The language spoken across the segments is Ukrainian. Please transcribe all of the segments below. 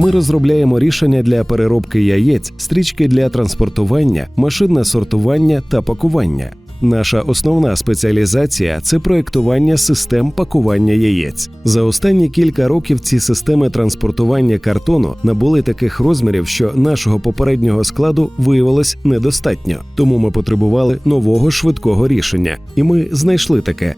ми розробляємо рішення для переробки яєць, стрічки для транспортування, машинне сортування та пакування. Наша основна спеціалізація це проектування систем пакування яєць. За останні кілька років ці системи транспортування картону набули таких розмірів, що нашого попереднього складу виявилось недостатньо. Тому ми потребували нового швидкого рішення, і ми знайшли таке: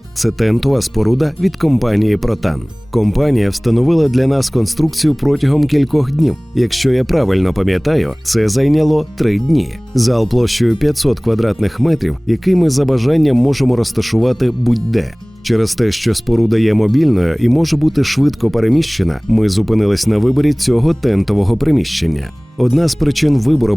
це тентова споруда від компанії Протан. Компанія встановила для нас конструкцію протягом кількох днів. Якщо я правильно пам'ятаю, це зайняло три дні. Зал площею 500 квадратних метрів, який ми за бажанням можемо розташувати будь-де. Через те, що споруда є мобільною і може бути швидко переміщена, ми зупинились на виборі цього тентового приміщення. Одна з причин вибору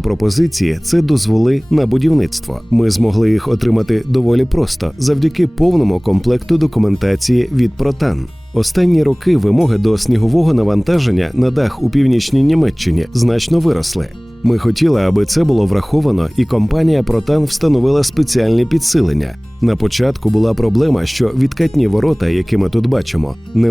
пропозиції це дозволи на будівництво. Ми змогли їх отримати доволі просто завдяки повному комплекту документації від Протан. Останні роки вимоги до снігового навантаження на дах у північній Німеччині значно виросли. Ми хотіли, аби це було враховано, і компанія Протан встановила спеціальні підсилення. На початку була проблема, що відкатні ворота, які ми тут бачимо, не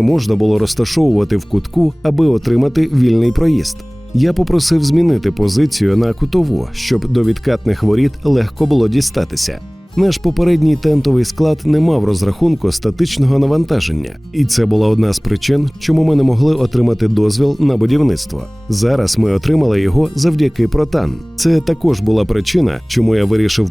можна було розташовувати в кутку, аби отримати вільний проїзд. Я попросив змінити позицію на кутову, щоб до відкатних воріт легко було дістатися. Наш попередній тентовий склад не мав розрахунку статичного навантаження, і це була одна з причин, чому ми не могли отримати дозвіл на будівництво. Зараз ми отримали його завдяки Протан. Це також була причина, чому я вирішив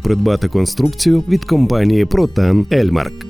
придбати конструкцію від компанії Протан Ельмарк.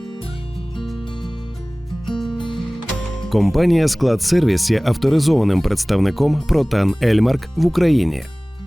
Компанія Склад Сервіс є авторизованим представником Протан Ельмарк в Україні.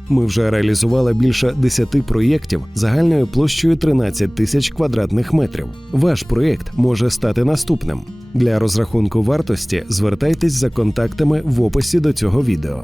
Ми вже реалізували більше 10 проєктів загальною площею 13 тисяч квадратних метрів. Ваш проєкт може стати наступним. Для розрахунку вартості звертайтесь за контактами в описі до цього відео.